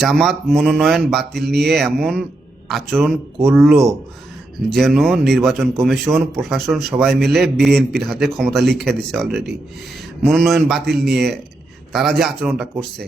জামাত মনোনয়ন বাতিল নিয়ে এমন আচরণ করল যেন নির্বাচন কমিশন, প্রশাসন সবাই মিলে বিএনপির হাতে ক্ষমতা লিখে দিছে অলরেডি মনোনয়ন বাতিল নিয়ে তারা যে আচরণটা করছে,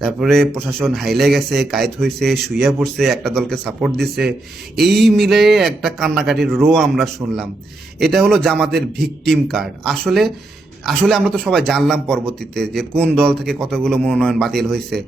তারপরে প্রশাসন হাইলে গেছে, কায়েত হয়েছে শুইয়া পড়ছে, একটা দলকে সাপোর্ট দিছে, এই মিলে একটা কান্নাকাটির রো আমরা শুনলাম। এটা হলো জামাতের ভিকটিম কার্ড আসলে আসলে আমরা তো সবাই জানলাম পরবর্তীতে যে কোন দল থেকে কতগুলো মনোনয়ন বাতিল হয়েছে।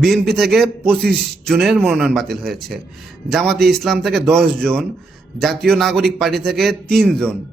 বিএনপি থেকে পঁচিশ জনের মনোনয়ন বাতিল হয়েছে। জামাতে ইসলাম থেকে দশ জন, জাতীয় নাগরিক পার্টি থেকে তিনজন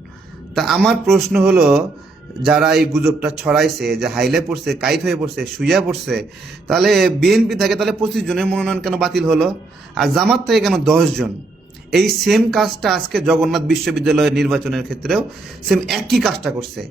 তা আমার প্রশ্ন হলো, যারা এই গুজবটা ছড়াইছে, যে হাইলে পড়ছে, কাইত হয়ে পড়ছে, শুইয়া পড়ছে, তাহলে বিএনপি থেকে তাহলে পঁচিশ জনের মনোনয়ন কেন বাতিল হলো? আর জামাত থেকে কেন দশ জন? এই সেম কাজটা আজকে জগন্নাথ বিশ্ববিদ্যালয়ের নির্বাচনের ক্ষেত্রেও সেম একই কাজটা করছে।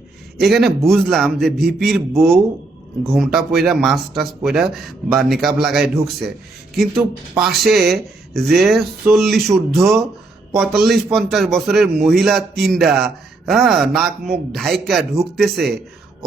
এখানে বুঝলাম যে ভিপির বউ ঘোমটা পইরা, মাছ টাস পইরা বা নিকাব লাগায় ঢুকছে। কিন্তু পাশে যে চল্লিশ ঊর্ধ্ব পঁয়তাল্লিশ পঞ্চাশ বছরের মহিলা তিনটা হ্যাঁ নাক মুখ ঢাইকা ঢুকতেছে,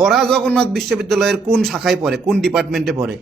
ওরা জগন্নাথ বিশ্ববিদ্যালয়ের কোন শাখায় পড়ে, কোন ডিপার্টমেন্টে পড়ে?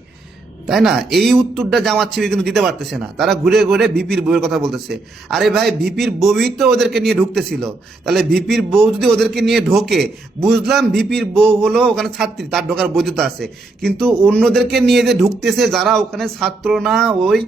তাই না? এই উত্তরটা জামাত শিবির কিন্তু দিতে পারতেছে না। তারা ঘুরে ঘুরে ভিপির বউয়ের কথা বলতেছে। আরে ভাই, ভিপির বউই তো ওদেরকে নিয়ে ঢুকতেছিল। তাহলে ভিপির বউ যদি ওদেরকে নিয়ে ঢোকে, বুঝলাম ভিপির বউ হলো ওখানে ছাত্রী, তার ঢোকার বৈধতা আছে। কিন্তু অন্যদেরকে নিয়ে যে ঢুকতেছে, যারা ওখানে ছাত্র না, ওই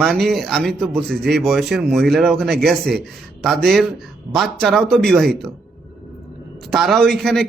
মানে আমি তো বলছি যে বয়সের মহিলারা ওখানে গেছে, তাদের বাচ্চারাও তো বিবাহিত। তারা ওইখানে